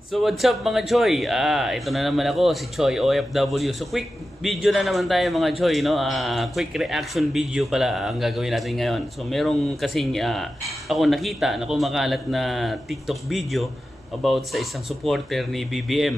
So what's up mga Choy? Ah, ito na naman ako si Choy OFW. So quick video na naman tayo mga Choy, no? Ah, quick reaction video pala ang gagawin natin ngayon. So merong kasing ah, ako nakita na kumakalat na TikTok video about sa isang supporter ni BBM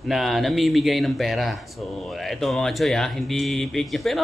na namimigay ng pera. So ito mga Choy ha, hindi fake niya. Pero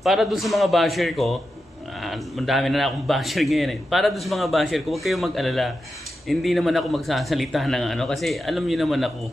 para dun sa mga basher ko, ah, mandami na akong basher ngayon eh. Para dun sa mga basher ko, huwag kayong mag-alala hindi naman ako magsasalita ng ano kasi alam niyo naman ako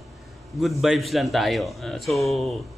good vibes lang tayo. Uh, so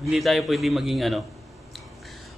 hindi tayo pwede maging ano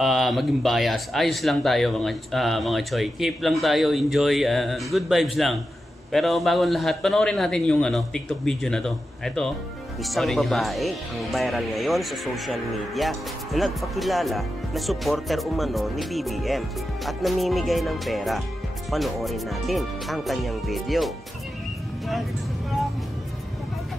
ah, maging bias. Ayos lang tayo mga ah, mga choy keep lang tayo enjoy uh, good vibes lang. Pero bago lahat panoorin natin yung ano TikTok video na to. Ito Isang babae ang viral ngayon sa social media na nagpakilala na supporter umano ni BBM at namimigay ng pera. Panoorin natin ang kanyang video.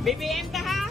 BBM ka ha?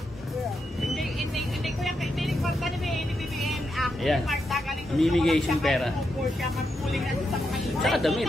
Hindi, hindi, hindi ko yan, hindi rin kwarta ni ni BBM. Ako, Ayan. kwarta, galing ko mga pera. pupur siya, magpuling na sa mga ito. Tsaka damit.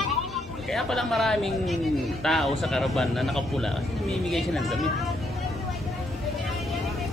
Kaya pala maraming tao sa karaban na nakapula kasi namimigay siya ng damit.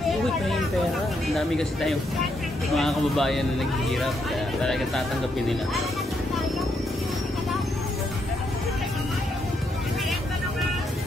Uy, pa yung pera. Ang dami kasi tayong mga kababayan na naghihirap. Kaya talaga tatanggapin nila.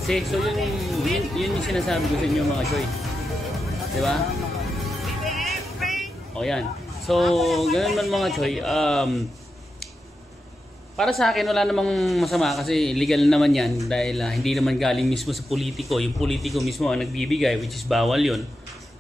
See, so yun, yun, yun yung sinasabi ko sa inyo mga choy. Di ba? O yan. So, ganun man mga choy. Um, para sa akin wala namang masama kasi legal naman yan dahil ah, hindi naman galing mismo sa politiko. Yung politiko mismo ang nagbibigay which is bawal yon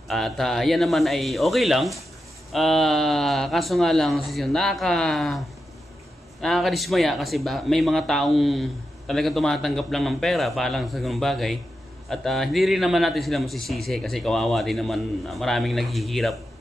At ah, yan naman ay okay lang. Ah, kaso nga lang yun, nakaka nakakadismaya kasi ba, may mga taong talagang tumatanggap lang ng pera para lang sa ganung bagay. At ah, hindi rin naman natin sila masisisi kasi kawawa din naman maraming naghihirap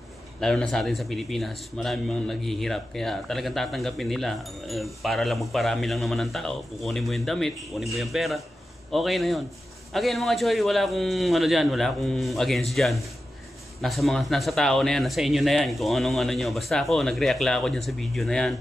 lalo na sa atin sa Pilipinas, maraming mga naghihirap. Kaya talagang tatanggapin nila eh, para lang magparami lang naman ng tao. Kukunin mo yung damit, kukunin mo yung pera. Okay na yon. Again mga choy, wala akong ano diyan, wala akong against diyan. Nasa mga nasa tao na yan, nasa inyo na yan kung anong ano nyo. Basta ako, nag-react lang ako diyan sa video na yan.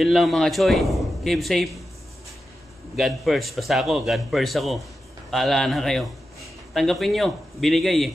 Yun lang mga choy. Keep safe. God first. Basta ako, God first ako. Pala na kayo. Tanggapin nyo. Binigay eh.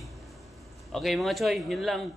Okay mga choy, yun lang.